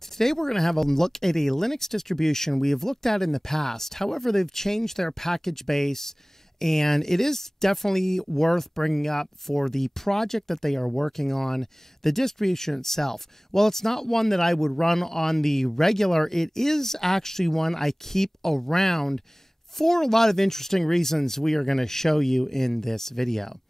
Today we're going to have a look at a Linux distribution we have looked at in the past. However, they've changed their package base and it is definitely worth bringing up for the project that they are working on, the distribution itself. Well, it's not one that I would run on the regular, it is actually one I keep around for a lot of interesting reasons we are going to show you in this video.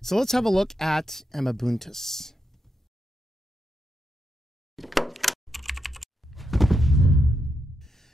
So let's have a look at Emmabuntus.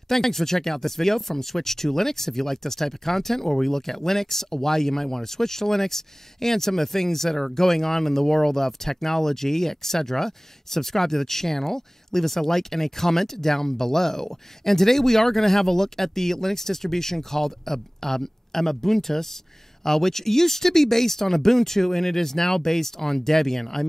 Thanks for checking out this video from Switched to Linux. If you like this type of content where we look at Linux, why you might want to switch to Linux, and some of the things that are going on in the world of technology, etc., subscribe to the channel. Leave us a like and a comment down below. And today we are going to have a look at the Linux distribution called uh, um, Emmabuntus. Uh, which used to be based on Ubuntu and it is now based on Debian. I'm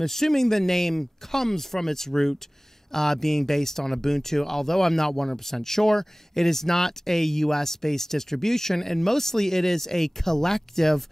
assuming the name comes from its root uh, being based on Ubuntu, although I'm not 100% sure. It is not a US based distribution, and mostly it is a collective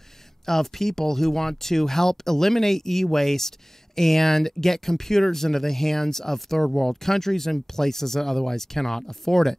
of people who want to help eliminate e waste and get computers into the hands of third world countries and places that otherwise cannot afford it.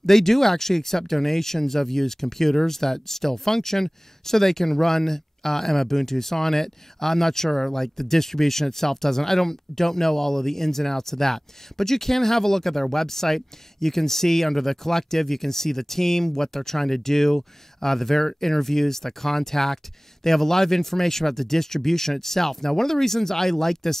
They do actually accept donations of used computers that still function so they can run uh, Emmabuntus on it. I'm not sure like the distribution itself doesn't. I don't don't know all of the ins and outs of that. But you can have a look at their website. You can see under the collective, you can see the team, what they're trying to do, uh, the interviews, the contact. They have a lot of information about the distribution itself. Now, one of the reasons I like this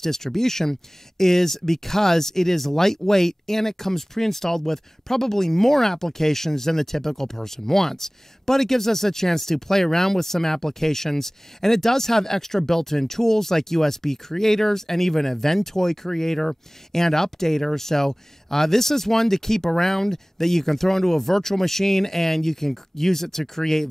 distribution is because it is lightweight and it comes pre-installed with probably more applications than the typical person wants. But it gives us a chance to play around with some applications and it does have extra built in tools like USB creators and even a Ventoy creator and updater. So, uh, this is one to keep around that you can throw into a virtual machine and you can use it to create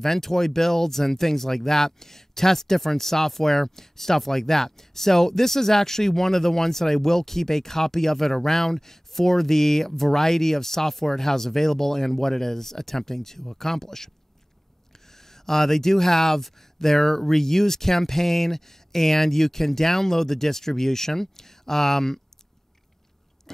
Ventoy builds and things like that, test different software, stuff like that. So, this is actually one of the ones that I will keep a copy of it around for the variety of software it has available and what it is attempting to accomplish. Uh, they do have their reuse campaign, and you can download the distribution. Um,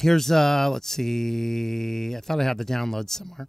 here's uh let's see. I thought i had the download somewhere.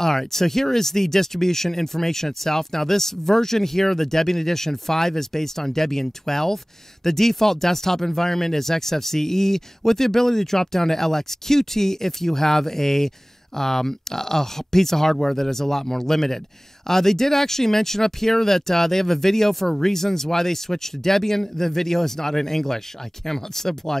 All right so here is the distribution information itself. Now this version here the debian edition 5 is based on debian 12 the default desktop environment is xfce with the ability to drop down to lxqt if you have a um, a, piece of hardware that is a lot more limited. Uh, they did actually mention up here that uh, they have a video for reasons why they switched to Debian. The video is not in English. I cannot supply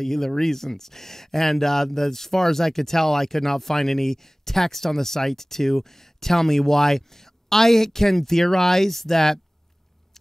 you the reasons. And uh, as far as I could tell, I could not find any text on the site to tell me why. I can theorize that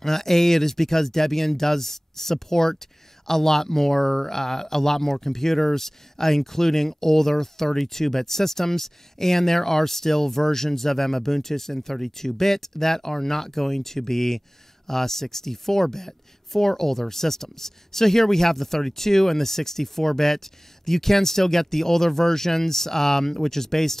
uh, A, it is because Debian does support a lot more uh, a lot more computers, uh, including older 32-bit systems, and there are still versions of Emmabuntu in 32-bit that are not going to be 64-bit. Uh, for older systems. So here we have the 32 and the 64 bit. You can still get the older versions, um, which is based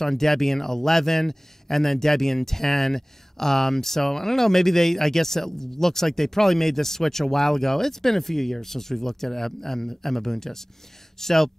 on Debian 11 and then Debian 10. Um, so I don't know, maybe they, I guess it looks like they probably made this switch a while ago. It's been a few years since we've looked at Emmabuntu. So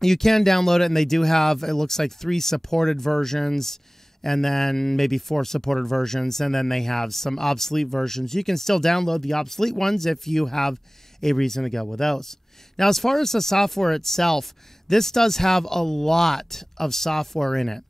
you can download it, and they do have, it looks like three supported versions and then maybe four supported versions, and then they have some obsolete versions. You can still download the obsolete ones if you have a reason to go with those. Now, as far as the software itself, this does have a lot of software in it.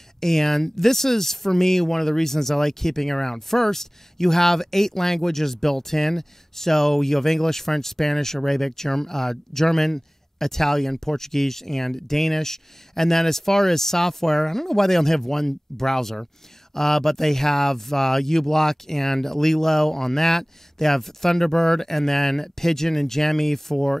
And this is, for me, one of the reasons I like keeping around. First, you have eight languages built in. So you have English, French, Spanish, Arabic, Germ, uh, German, Italian, Portuguese, and Danish. And then as far as software, I don't know why they only have one browser. Uh, but they have uh, uBlock and Lilo on that. They have Thunderbird and then Pidgin and Jami for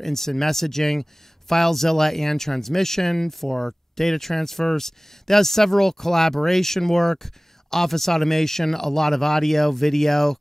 instant messaging, FileZilla and transmission for data transfers. They have several collaboration work, office automation, a lot of audio, video,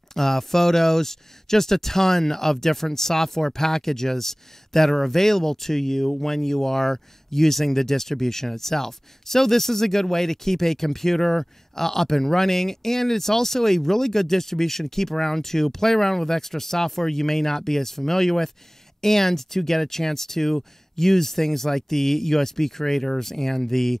uh, photos, just a ton of different software packages that are available to you when you are using the distribution itself. So, this is a good way to keep a computer uh, up and running, and it's also a really good distribution to keep around to play around with extra software you may not be as familiar with and to get a chance to use things like the USB creators and the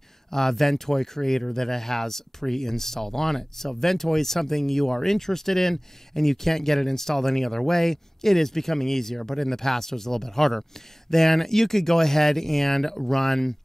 uh, Ventoy creator that it has pre installed on it. So, Ventoy is something you are interested in and you can't get it installed any other way. It is becoming easier, but in the past it was a little bit harder. Then you could go ahead and run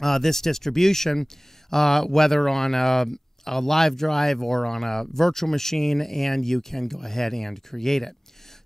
uh, this distribution, uh, whether on a, a live drive or on a virtual machine, and you can go ahead and create it.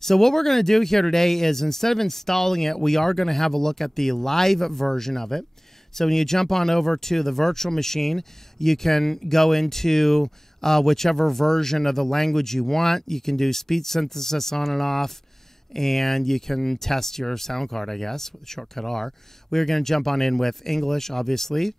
So what we're going to do here today is instead of installing it, we are going to have a look at the live version of it. So when you jump on over to the virtual machine, you can go into uh, whichever version of the language you want. You can do speech synthesis on and off, and you can test your sound card, I guess, with shortcut R. We're going to jump on in with English, obviously.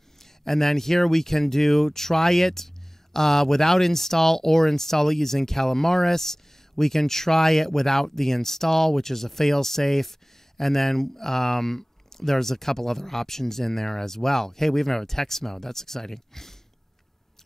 And then here we can do try it uh, without install or install it using Calamares. We can try it without the install, which is a fail safe. And then um, there's a couple other options in there as well. Hey, we even have a text mode. That's exciting.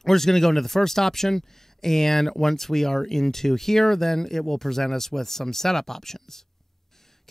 We're just going to go into the first option. And once we are into here, then it will present us with some setup options.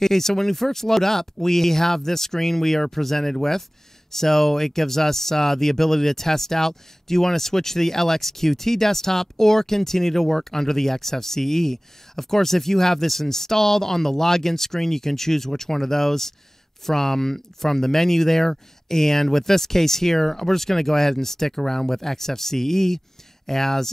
Okay, so when we first load up, we have this screen we are presented with. So it gives us uh, the ability to test out do you want to switch to the LXQT desktop or continue to work under the XFCE? Of course, if you have this installed on the login screen, you can choose which one of those from from the menu there. And with this case here, we're just going to go ahead and stick around with XFCE as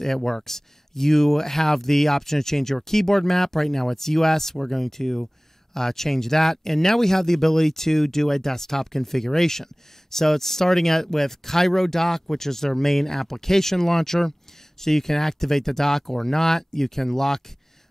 it works. You have the option to change your keyboard map. Right now it's US. We're going to uh, change that. And now we have the ability to do a desktop configuration. So it's starting at with Cairo Dock, which is their main application launcher. So you can activate the dock or not. You can lock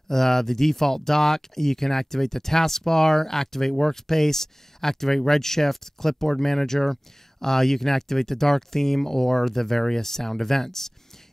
uh, the default dock. You can activate the taskbar, activate workspace, activate Redshift, clipboard manager. Uh, you can activate the dark theme or the various sound events.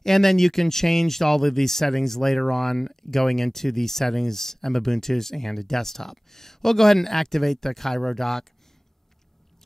And then you can change all of these settings later on going into the settings and Emmabuntus and desktop. We'll go ahead and activate the Cairo dock.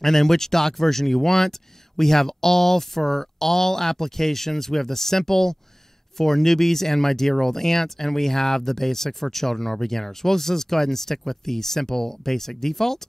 And then which dock version you want. We have all for all applications. We have the simple for newbies and my dear old aunt, and we have the basic for children or beginners. We'll just go ahead and stick with the simple basic default.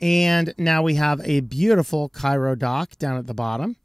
And now we have a beautiful Cairo dock down at the bottom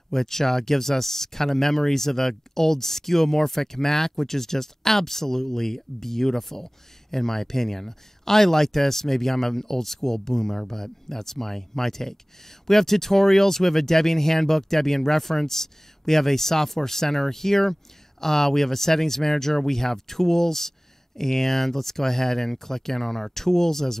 which uh, gives us kind of memories of the old skeuomorphic Mac, which is just absolutely beautiful, in my opinion. I like this. Maybe I'm an old school boomer, but that's my my take. We have tutorials. We have a Debian handbook, Debian reference. We have a software center here. Uh, we have a settings manager. We have tools. And let's go ahead and click in on our tools as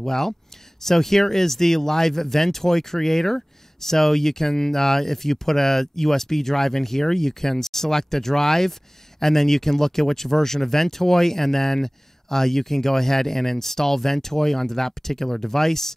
well. So here is the live Ventoy creator. So you can, uh, if you put a USB drive in here, you can select the drive and then you can look at which version of Ventoy and then uh, you can go ahead and install Ventoy onto that particular device.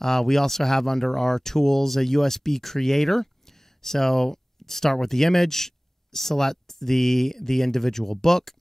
Uh, we also have under our tools a USB creator. So start with the image, select the the individual book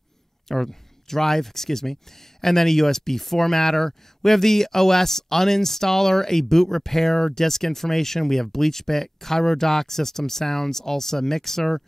or drive, excuse me, and then a USB formatter. We have the OS uninstaller, a boot repair, disk information. We have BleachBit, Cairo System Sounds, ALSA Mixer,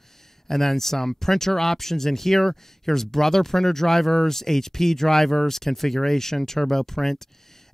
and then some printer options in here. Here's Brother printer drivers, HP drivers, configuration, Turbo Print,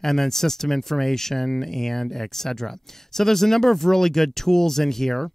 and then system information and etc. So there's a number of really good tools in here.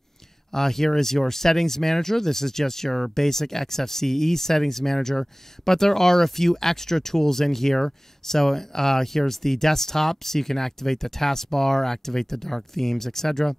Uh, here is your settings manager. This is just your basic XFCE settings manager, but there are a few extra tools in here. So uh, here's the desktop, so you can activate the taskbar, activate the dark themes, etc.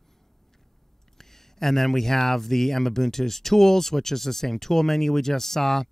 And then we have the Emmabuntus tools, which is the same tool menu we just saw.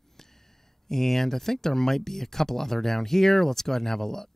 And I think there might be a couple other down here. Let's go ahead and have a look.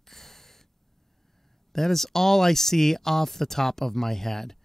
That is all I see off the top of my head.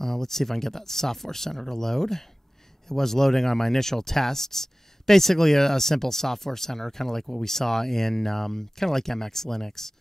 Uh, let's see if I can get that software center to load. It was loading on my initial tests. Basically, a, a simple software center, kind of like what we saw in um, kind of like MX Linux.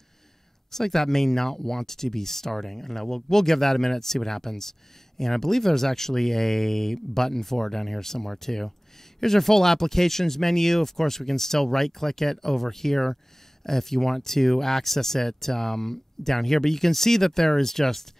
Looks like that may not want to be starting. I don't know. We'll, we'll give that a minute, see what happens. And I believe there's actually a button for it down here somewhere too. Here's our full applications menu. Of course, we can still right click it over here if you want to access it um, down here. But you can see that there is just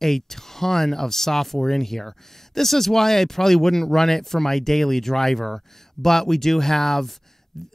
a ton of software in here. This is why I probably wouldn't run it for my daily driver, but we do have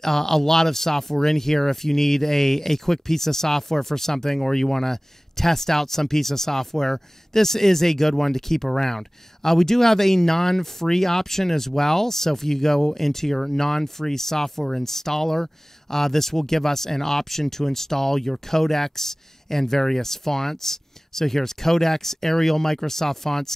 uh, a lot of software in here if you need a, a quick piece of software for something or you want to test out some piece of software, this is a good one to keep around. Uh, we do have a non free option as well. So if you go into your non free software installer, uh, this will give us an option to install your codecs and various fonts. So here's Codecs, Arial Microsoft fonts,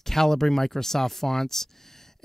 Calibri Microsoft fonts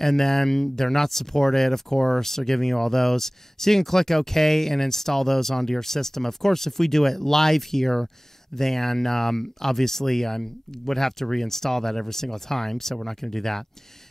and then they're not supported, of course. They're giving you all those. So you can click OK and install those onto your system. Of course, if we do it live here, then um, obviously I would have to reinstall that every single time. So we're not going to do that.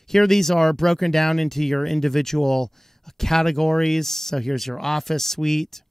Here, these are broken down into your individual categories. So here's your Office suite.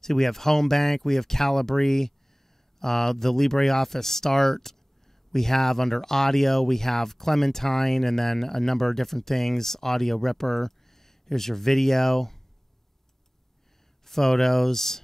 So we have Home Bank, we have Calibre, uh, the LibreOffice Start we have under audio, we have Clementine and then a number of different things. Audio Ripper. Here's your video, photos,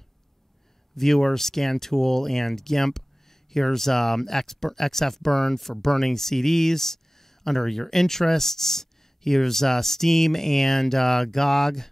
viewer, scan tool, and GIMP. Here's um, Xfburn for burning CDs. Under your interests, here's uh, Steam and uh, GOG.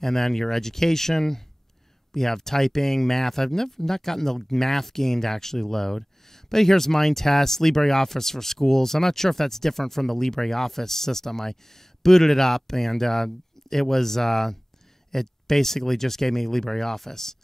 And then your education. We have typing, math. I've never not gotten the math game to actually load. But here's Minetest, LibreOffice for schools. I'm not sure if that's different from the LibreOffice system. I booted it up and uh, it was, uh, it basically just gave me LibreOffice.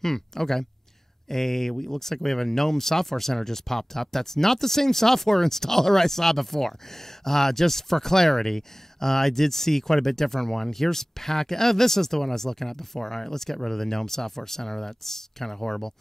Hmm, okay. A we, looks like we have a GNOME Software Center just popped up. That's not the same software installer I saw before. Uh, just for clarity, uh, I did see quite a bit different one. Here's pack. Oh, this is the one I was looking at before. All right, let's get rid of the GNOME Software Center. That's kind of horrible.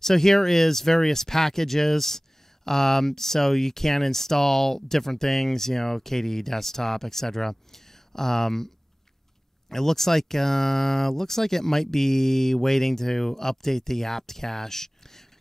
So here is various packages. Um, so you can install different things, you know, KDE desktop, etc. Um, it looks like uh, looks like it might be waiting to update the apt cache.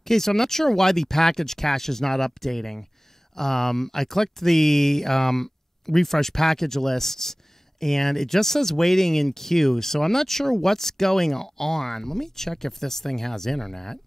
Okay, so I'm not sure why the package cache is not updating. Um, I clicked the um, refresh package lists and it just says waiting in queue. So I'm not sure what's going on. Let me check if this thing has internet.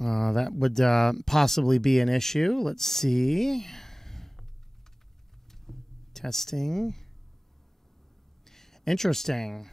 Uh, that would uh, possibly be an issue. Let's see. Testing. Interesting.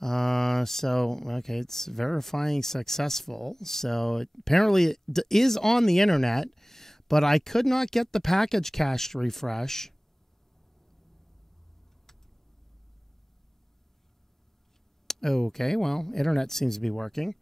Uh, so, okay, it's verifying successful. So apparently it is on the internet but I could not get the package cache to refresh. Okay, well, internet seems to be working.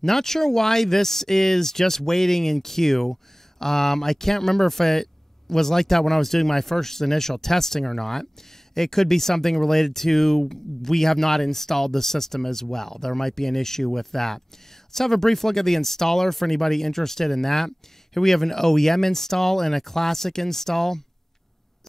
Not sure why this is just waiting in queue. Um, I can't remember if it was like that when I was doing my first initial testing or not. It could be something related to we have not installed the system as well. There might be an issue with that. Let's have a brief look at the installer for anybody interested in that. Here we have an OEM install and a classic install.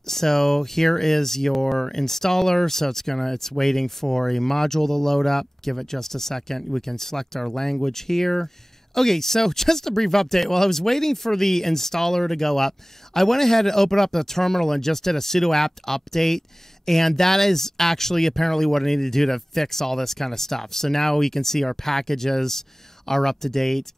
So here is your installer. So it's gonna it's waiting for a module to load up. Give it just a second. We can select our language here. Okay, so just a brief update. While I was waiting for the installer to go up, I went ahead and opened up the terminal and just did a sudo apt update. And that is actually apparently what I needed to do to fix all this kind of stuff. So now we can see our packages are up to date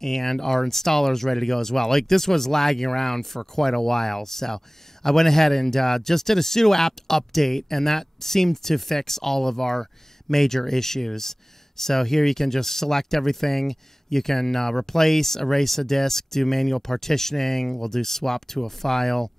and our installer is ready to go as well. Like this was lagging around for quite a while. So I went ahead and uh, just did a sudo apt update, and that seemed to fix all of our major issues. So here you can just select everything. You can uh, replace, erase a disk, do manual partitioning. We'll do swap to a file.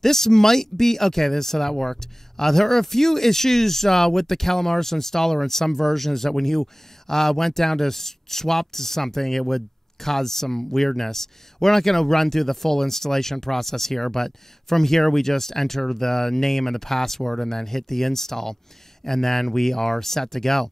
This might be okay. This so that worked. Uh, there are a few issues uh, with the Calamares installer in some versions that when you uh, went down to swap to something, it would cause some weirdness. We're not going to run through the full installation process here, but from here we just enter the name and the password and then hit the install, and then we are set to go.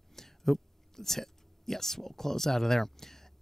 Let's hit yes. We'll close out of there,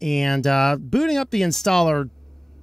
and uh, booting up the installer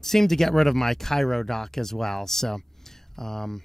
seemed to get rid of my Cairo dock as well. So. Um,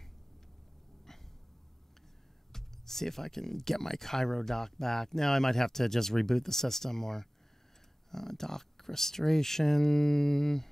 see if I can get my Cairo dock back. Now I might have to just reboot the system or uh, dock restoration.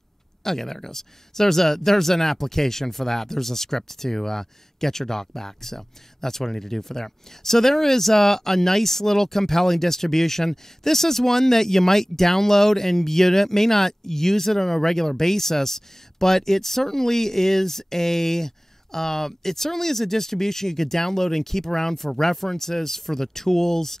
Okay, there it goes. So there's a there's an application for that. There's a script to uh, get your dock back. So that's what I need to do for there. So there is a, a nice little compelling distribution. This is one that you might download and you may not use it on a regular basis, but it certainly is a Uh, it certainly is a distribution you could download and keep around for references, for the tools,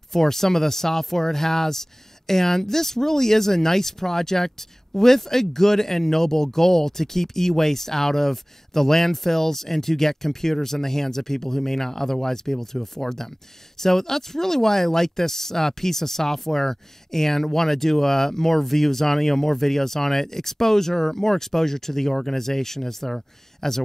for some of the software it has. And this really is a nice project with a good and noble goal to keep e waste out of the landfills and to get computers in the hands of people who may not otherwise be able to afford them. So that's really why I like this uh, piece of software and want to do uh, more views on it, you know, more videos on it, exposure, more exposure to the organization as they're as they're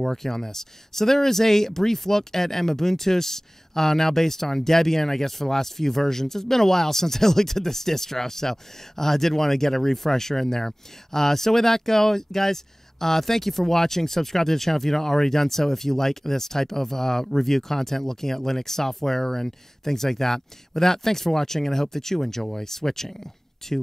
working on this. So there is a brief look at Emmabuntus, uh, now based on Debian, I guess for the last few versions. It's been a while since I looked at this distro, so I uh, did want to get a refresher in there. Uh, so with that go, guys, uh, thank you for watching. Subscribe to the channel if you've not already done so. If you like this type of uh, review content, looking at Linux software and things like that. With that, thanks for watching, and I hope that you enjoy switching to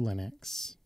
Linux.